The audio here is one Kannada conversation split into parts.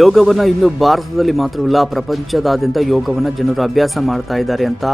ಯೋಗವನ್ನು ಇನ್ನು ಭಾರತದಲ್ಲಿ ಮಾತ್ರವಲ್ಲ, ಪ್ರಪಂಚದಾದ್ಯಂತ ಯೋಗವನ್ನು ಜನರು ಅಭ್ಯಾಸ ಮಾಡ್ತಾ ಇದ್ದಾರೆ ಅಂತ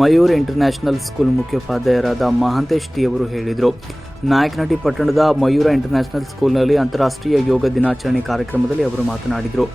ಮಯೂರ್ ಇಂಟರ್ನ್ಯಾಷನಲ್ ಸ್ಕೂಲ್ ಮುಖ್ಯೋಪಾಧ್ಯಾಯರಾದ ಮಹಾಂತೇಶ್ ಟಿ ಅವರು ಹೇಳಿದರು. ನಾಯಕನಹಟ್ಟಿ ಪಟ್ಟಣದ ಮಯೂರ ಇಂಟರ್ನ್ಯಾಷನಲ್ ಸ್ಕೂಲ್ನಲ್ಲಿ ಅಂತಾರಾಷ್ಟ್ರೀಯ ಯೋಗ ದಿನಾಚರಣೆ ಕಾರ್ಯಕ್ರಮದಲ್ಲಿ ಅವರು ಮಾತನಾಡಿದರು.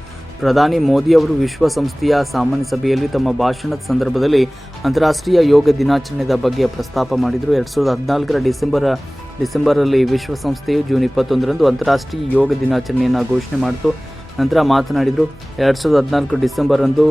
ಪ್ರಧಾನಿ ಮೋದಿ ಅವರು ವಿಶ್ವಸಂಸ್ಥೆಯ ಸಾಮಾನ್ಯ ಸಭೆಯಲ್ಲಿ ತಮ್ಮ ಭಾಷಣದ ಸಂದರ್ಭದಲ್ಲಿ ಅಂತಾರಾಷ್ಟ್ರೀಯ ಯೋಗ ದಿನಾಚರಣೆಯ ಬಗ್ಗೆ ಪ್ರಸ್ತಾಪ ಮಾಡಿದರು. ಎರಡು ಸಾವಿರದ ಹದಿನಾಲ್ಕರ ಡಿಸೆಂಬರ್, ಡಿಸೆಂಬರಲ್ಲಿ ವಿಶ್ವಸಂಸ್ಥೆಯು ಜೂನ್ ಇಪ್ಪತ್ತೊಂದರಂದು ಅಂತಾರಾಷ್ಟ್ರೀಯ ಯೋಗ ದಿನಾಚರಣೆಯನ್ನು ಘೋಷಣೆ ಮಾಡಿತು. ನಂತರ ಮಾತನಾಡಿದರು, ಎರಡು ಸಾವಿರದ ಹದಿನಾಲ್ಕು ಡಿಸೆಂಬರಂದು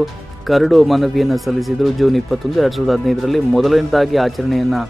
ಕರಡು ಮನವಿಯನ್ನು ಸಲ್ಲಿಸಿದರು. ಜೂನ್ ಇಪ್ಪತ್ತೊಂದು, ಎರಡು ಸಾವಿರದ ಹದಿನೈದರಲ್ಲಿ ಮೊದಲನೇದಾಗಿ ಆಚರಣೆಯನ್ನು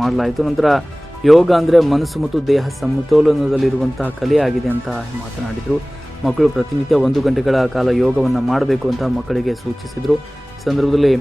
ಮಾಡಲಾಯಿತು. ನಂತರ ಯೋಗ ಅಂದರೆ ಮನಸ್ಸು ಮತ್ತು ದೇಹ ಸಮತೋಲನದಲ್ಲಿರುವಂತಹ ಕಲೆಯಾಗಿದೆ ಅಂತ ಮಾತನಾಡಿದರು. ಮಕ್ಕಳು ಪ್ರತಿನಿತ್ಯ ಒಂದು ಗಂಟೆಗಳ ಕಾಲ ಯೋಗವನ್ನು ಮಾಡಬೇಕು ಅಂತ ಮಕ್ಕಳಿಗೆ ಸೂಚಿಸಿದರು. ಸಂದರ್ಭದಲ್ಲಿ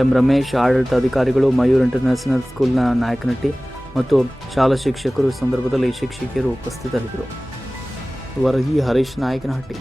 ಎಂ ರಮೇಶ್, ಆಡಳಿತ ಅಧಿಕಾರಿಗಳು, ಮಯೂರ್ ಇಂಟರ್ನ್ಯಾಷನಲ್ ಸ್ಕೂಲ್ನ ನಾಯಕನಟ್ಟಿ ಮತ್ತು ಶಾಲಾ ಶಿಕ್ಷಕರು ಸಂದರ್ಭದಲ್ಲಿ ಶಿಕ್ಷಕಿಯರು ಉಪಸ್ಥಿತರಿದ್ದರು. ವರಹಿ ಹರೀಶ್ ನಾಯಕನಹಟ್ಟಿ.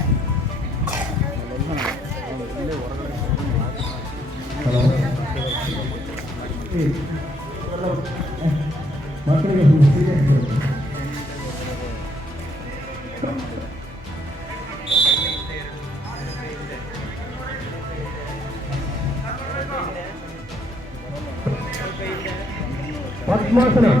பத்மாசனம்.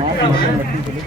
மாசம் மட்டும் சொல்லி.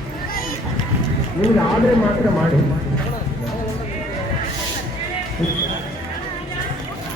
ನಿಮ್ಗೆ ಆದರೆ ಮಾತ್ರ ಮಾಡಿ.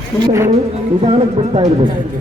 ಚಿಂತೆಗಳು ನಿಧಾನಕ್ಕೆ ಬಿಡ್ತಾ ಇರಬೇಕು.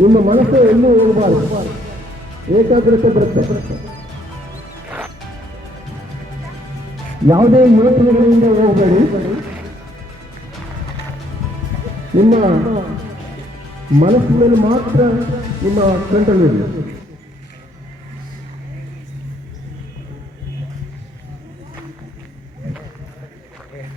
ನಿಮ್ಮ ಮನಸ್ಸು ಎಲ್ಲೂ ಹೋಗಬಾರದು. ಏಕಾಗ್ರತೆ ಬರುತ್ತೆ. ಯಾವುದೇ ಯೋಚನೆಗಳಿಂದ ಹೋಗಬೇಡಿ. ನಿಮ್ಮ ಮನಸ್ಸಿನಲ್ಲಿ ಮಾತ್ರ ನಿಮ್ಮ ಕಂಟ್ರೋಲ್ ಇರಲಿ.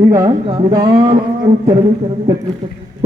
ಈಗ ನಿಧಾನ ತೆರವು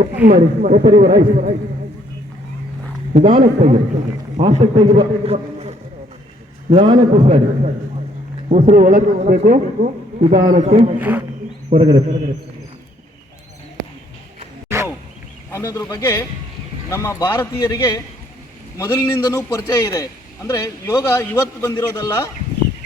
ಓಪನ್ ಮಾಡಿ ಓಪನ್ ಯುವರ್ ಐಸ್ ನಿಧಾನಕ್ಕೆ ತೆಗಿರಿ ಫಾಸ್ಟಾಗಿ ತೆಗಿರುವ ನಿಧಾನಕ್ಕೆ ಉಸಿರು ಒಳಗೆ ಬೇಕು ನಿಧಾನಕ್ಕೆ ಹೊರಗಡೆ. ಅನ್ನೋದ್ರ ಬಗ್ಗೆ ನಮ್ಮ ಭಾರತೀಯರಿಗೆ ಮೊದಲಿನಿಂದನೂ ಪರಿಚಯ ಇದೆ. ಅಂದರೆ ಯೋಗ ಇವತ್ತು ಬಂದಿರೋದಲ್ಲ,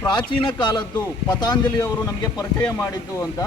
ಪ್ರಾಚೀನ ಕಾಲದ್ದು. ಪತಾಂಜಲಿಯವರು ನಮಗೆ ಪರಿಚಯ ಮಾಡಿದ್ದು ಅಂತ.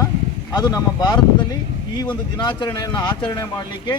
ಅದು ನಮ್ಮ ಭಾರತದಲ್ಲಿ ಈ ಒಂದು ದಿನಾಚರಣೆಯನ್ನು ಆಚರಣೆ ಮಾಡಲಿಕ್ಕೆ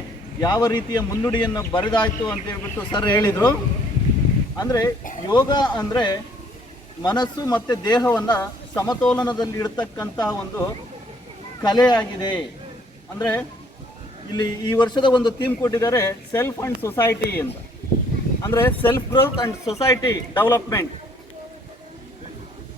ಯಾವ ರೀತಿಯ ಮುನ್ನುಡಿಯನ್ನು ಬರೆದಾಯಿತು ಅಂತ ಹೇಳ್ಬಿಟ್ಟು ಸರ್ ಹೇಳಿದರು. ಅಂದರೆ ಯೋಗ ಅಂದರೆ ಮನಸ್ಸು ಮತ್ತು ದೇಹವನ್ನು ಸಮತೋಲನದಲ್ಲಿ ಇಡ್ತಕ್ಕಂತಹ ಒಂದು ಕಲೆಯಾಗಿದೆ ಅಂದರೆ ಇಲ್ಲಿ ಈ ವರ್ಷದ ಒಂದು ಥೀಮ್ ಕೊಟ್ಟಿದ್ದಾರೆ ಸೆಲ್ಫ್ ಆ್ಯಂಡ್ ಸೊಸೈಟಿ ಅಂತ. ಅಂದರೆ self growth and society development.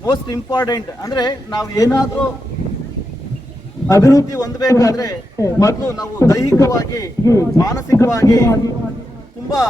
Most important. ಅಂದರೆ ನಾವು ಏನಾದರೂ ಅಭಿವೃದ್ಧಿ ಹೊಂದಬೇಕಾದ್ರೆ ಮೊದಲು ನಾವು ದೈಹಿಕವಾಗಿ, ಮಾನಸಿಕವಾಗಿ ತುಂಬಾ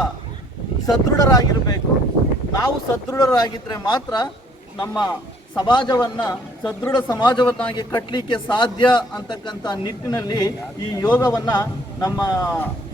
ಸದೃಢರಾಗಿರಬೇಕು. ನಾವು ಸದೃಢರಾಗಿದ್ರೆ ಮಾತ್ರ ನಮ್ಮ ಸಮಾಜವನ್ನ ಸದೃಢ ಸಮಾಜವನ್ನಾಗಿ ಕಟ್ಟಲಿಕ್ಕೆ ಸಾಧ್ಯ ಅಂತಕ್ಕಂಥ ನಿಟ್ಟಿನಲ್ಲಿ ಈ ಯೋಗವನ್ನ ನಮ್ಮ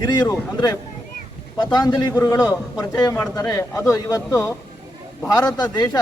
ಹಿರಿಯರು, ಅಂದ್ರೆ ಪತಾಂಜಲಿ ಗುರುಗಳು ಪರಿಚಯ ಮಾಡ್ತಾರೆ. ಅದು ಇವತ್ತು ಭಾರತ ದೇಶ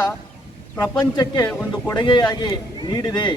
ಪ್ರಪಂಚಕ್ಕೆ ಒಂದು ಕೊಡುಗೆಯಾಗಿ ನೀಡಿದೆ.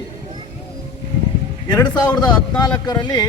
ಎರಡು ಸಾವಿರದ ಹದಿನಾಲ್ಕರಲ್ಲಿ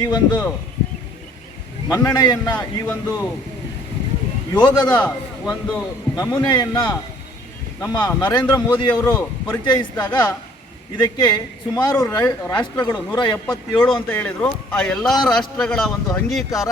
ಈ ಒಂದು ಮನ್ನಣೆಯನ್ನು, ಈ ಒಂದು ಯೋಗದ ಒಂದು ನಮೂನೆಯನ್ನು ನಮ್ಮ ನರೇಂದ್ರ ಮೋದಿಯವರು ಪರಿಚಯಿಸಿದಾಗ ಇದಕ್ಕೆ ಸುಮಾರು ರಾಷ್ಟ್ರಗಳು ನೂರ ಎಪ್ಪತ್ತೇಳು ಅಂತ ಹೇಳಿದರು. ಆ ಎಲ್ಲ ರಾಷ್ಟ್ರಗಳ ಒಂದು ಅಂಗೀಕಾರ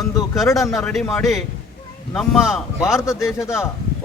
ಒಂದು ಕರಡನ್ನು ರೆಡಿ ಮಾಡಿ ನಮ್ಮ ಭಾರತ ದೇಶದ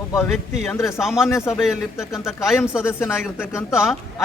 ಒಬ್ಬ ವ್ಯಕ್ತಿ ಅಂದರೆ ಸಾಮಾನ್ಯ ಸಭೆಯಲ್ಲಿರ್ತಕ್ಕಂಥ ಕಾಯಂ ಸದಸ್ಯನಾಗಿರ್ತಕ್ಕಂಥ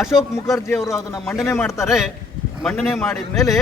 ಅಶೋಕ್ ಮುಖರ್ಜಿ ಅವರು ಅದನ್ನು ಮಂಡನೆ ಮಾಡ್ತಾರೆ. ಮಂಡನೆ ಮಾಡಿದ ಮೇಲೆ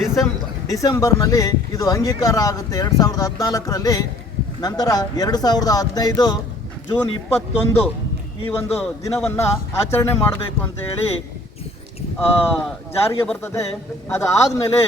ಡಿಸೆಂಬರ್ ಡಿಸೆಂಬರ್ನಲ್ಲಿ ಇದು ಅಂಗೀಕಾರ ಆಗುತ್ತೆ. ಎರಡು ಸಾವಿರದ ಹದಿನಾಲ್ಕರಲ್ಲಿ ನಂತರ ಎರಡು ಸಾವಿರದ ಹದಿನೈದು ಜೂನ್ ಇಪ್ಪತ್ತೊಂದು ಈ ಒಂದು ದಿನವನ್ನು ಆಚರಣೆ ಮಾಡಬೇಕು ಅಂತ ಹೇಳಿ ಜಾರಿಗೆ ಬರ್ತದೆ. ಅದಾದಮೇಲೆ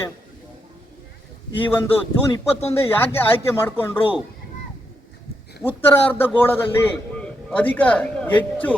ಈ ಒಂದು ಜೂನ್ ಇಪ್ಪತ್ತೊಂದೇ ಯಾಕೆ ಆಯ್ಕೆ ಮಾಡಿಕೊಂಡ್ರು? ಉತ್ತರಾರ್ಧ ಗೋಳದಲ್ಲಿ ಅಧಿಕ ಹೆಚ್ಚು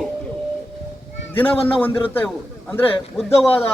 ದಿನವನ್ನು ಹೊಂದಿರುತ್ತೆ ಇವು. ಅಂದರೆ ಉದ್ದವಾದ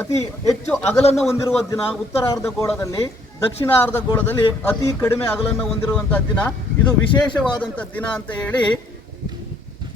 ಅತಿ ಹೆಚ್ಚು ಅಗಲನ್ನು ಹೊಂದಿರುವ ದಿನ ಉತ್ತರಾರ್ಧ ಗೋಳದಲ್ಲಿ ದಕ್ಷಿಣಾರ್ಧ ಗೋಳದಲ್ಲಿ ಅತಿ ಕಡಿಮೆ ಅಗಲನ್ನು ಹೊಂದಿರುವಂತಹ ದಿನ. ಇದು ವಿಶೇಷವಾದಂಥ ದಿನ ಅಂತ ಹೇಳಿ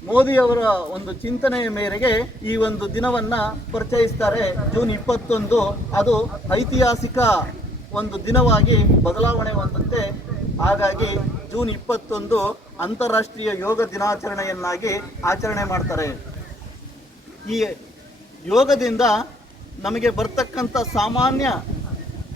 ಮೋದಿಯವರ ಒಂದು ಚಿಂತನೆಯ ಮೇರೆಗೆ ಈ ಒಂದು ದಿನವನ್ನು ಪರಿಚಯಿಸ್ತಾರೆ. ಜೂನ್ ಇಪ್ಪತ್ತೊಂದು, ಅದು ಐತಿಹಾಸಿಕ ಒಂದು ದಿನವಾಗಿ ಬದಲಾವಣೆ ಹೊಂದಂತೆ ಹಾಗಾಗಿ ಜೂನ್ ಇಪ್ಪತ್ತೊಂದು ಅಂತಾರಾಷ್ಟ್ರೀಯ ಯೋಗ ದಿನಾಚರಣೆಯನ್ನಾಗಿ ಆಚರಣೆ ಮಾಡ್ತಾರೆ. ಈ ಯೋಗದಿಂದ ನಮಗೆ ಬರ್ತಕ್ಕಂಥ ಸಾಮಾನ್ಯ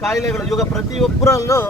ಕಾಯಿಲೆಗಳು ಯೋಗ ಪ್ರತಿಯೊಬ್ಬರಲ್ಲೂ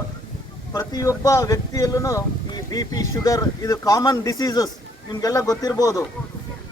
ಪ್ರತಿಯೊಬ್ಬ ವ್ಯಕ್ತಿಯಲ್ಲೂ ಈ ಬಿ ಪಿ, ಶುಗರ್, ಇದು ಕಾಮನ್ ಡಿಸೀಸಸ್ ನಿಮಗೆಲ್ಲ ಗೊತ್ತಿರ್ಬೋದು.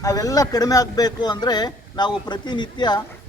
ಅವೆಲ್ಲ ಕಡಿಮೆ ಆಗಬೇಕು ಅಂದರೆ ನಾವು ಪ್ರತಿನಿತ್ಯ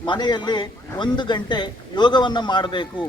ಮನೆಯಲ್ಲಿ ಒಂದು ಗಂಟೆ ಯೋಗವನ್ನು ಮಾಡಬೇಕು.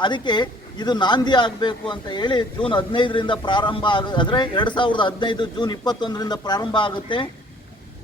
ಅದಕ್ಕೆ ಇದು ನಾಂದಿ ಆಗಬೇಕು ಅಂತ ಹೇಳಿ ಜೂನ್ ಹದಿನೈದರಿಂದ ಪ್ರಾರಂಭ ಆಗ ಅಂದರೆ ಎರಡು ಸಾವಿರದ ಹದಿನೈದು ಜೂನ್ ಇಪ್ಪತ್ತೊಂದರಿಂದ ಪ್ರಾರಂಭ ಆಗುತ್ತೆ.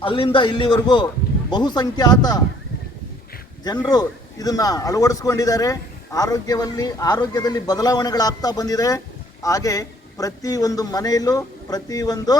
ಅಲ್ಲಿಂದ ಇಲ್ಲಿವರೆಗೂ ಬಹುಸಂಖ್ಯಾತ ಜನರು ಇದನ್ನು ಅಳವಡಿಸ್ಕೊಂಡಿದ್ದಾರೆ. ಆರೋಗ್ಯದಲ್ಲಿ ಆರೋಗ್ಯದಲ್ಲಿ ಬದಲಾವಣೆಗಳಾಗ್ತಾ ಬಂದಿದೆ. ಹಾಗೆ ಪ್ರತಿ ಒಂದು ಮನೆಯಲ್ಲೂ ಪ್ರತಿ ಒಂದು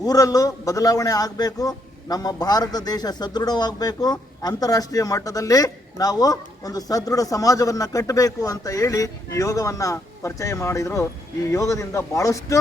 ಊರಲ್ಲೂ ಬದಲಾವಣೆ ಆಗಬೇಕು. ನಮ್ಮ ಭಾರತ ದೇಶ ಸದೃಢವಾಗಬೇಕು, ಅಂತಾರಾಷ್ಟ್ರೀಯ ಮಟ್ಟದಲ್ಲಿ ನಾವು ಒಂದು ಸದೃಢ ಸಮಾಜವನ್ನು ಕಟ್ಟಬೇಕು ಅಂತ ಹೇಳಿ ಈ ಯೋಗವನ್ನು ಪರಿಚಯ ಮಾಡಿದರು. ಈ ಯೋಗದಿಂದ ಭಾಳಷ್ಟು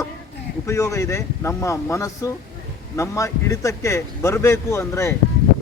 ಉಪಯೋಗ ಇದೆ. ನಮ್ಮ ಮನಸ್ಸು ನಮ್ಮ ಹಿಡಿತಕ್ಕೆ ಬರಬೇಕು ಅಂದರೆ,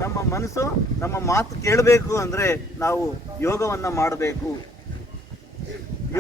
ನಮ್ಮ ಮನಸ್ಸು ನಮ್ಮ ಮಾತು ಕೇಳಬೇಕು ಅಂದರೆ ನಾವು ಯೋಗವನ್ನು ಮಾಡಬೇಕು.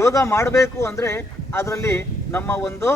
ಯೋಗ ಮಾಡಬೇಕು ಅಂದರೆ ಅದರಲ್ಲಿ ನಮ್ಮ ಒಂದು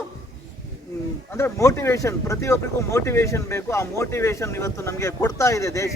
ಅಂದ್ರೆ ಮೋಟಿವೇಶನ್ ಪ್ರತಿಯೊಬ್ಬರಿಗೂ ಮೋಟಿವೇಶನ್ ಬೇಕು. ಆ ಮೋಟಿವೇಶನ್ ಇವತ್ತು ನಮಗೆ ಕೊಡ್ತಾ ಇದೆ ದೇಶ.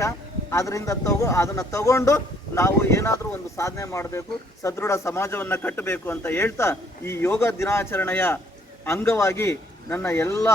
ಅದರಿಂದ ತಗೋ, ಅದನ್ನು ತಗೊಂಡು ನಾವು ಏನಾದರೂ ಒಂದು ಸಾಧನೆ ಮಾಡಬೇಕು, ಸದೃಢ ಸಮಾಜವನ್ನು ಕಟ್ಟಬೇಕು ಅಂತ ಹೇಳ್ತಾ ಈ ಯೋಗ ದಿನಾಚರಣೆಯ ಅಂಗವಾಗಿ ನನ್ನ ಎಲ್ಲ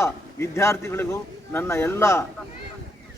ವಿದ್ಯಾರ್ಥಿಗಳಿಗೂ, ನನ್ನ ಎಲ್ಲ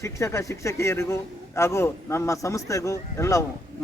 ಶಿಕ್ಷಕ, ಶಿಕ್ಷಕಿಯರಿಗೂ ಹಾಗೂ ನಮ್ಮ ಸಂಸ್ಥೆಗೂ, ಎಲ್ಲ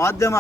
ಮಾಧ್ಯಮ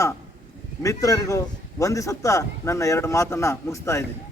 ಮಿತ್ರರಿಗೂ ವಂದಿಸುತ್ತಾ ನನ್ನ ಎರಡು ಮಾತನ್ನು ಮುಗಿಸ್ತಾ ಇದ್ದೀನಿ.